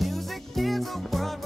Music is a world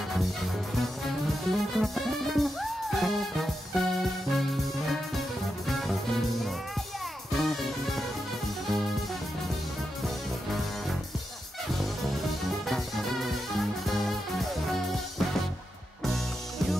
You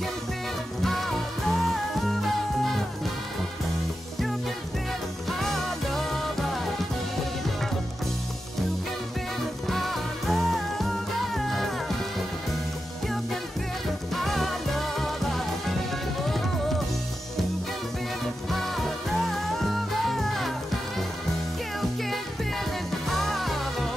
can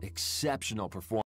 Exceptional performance.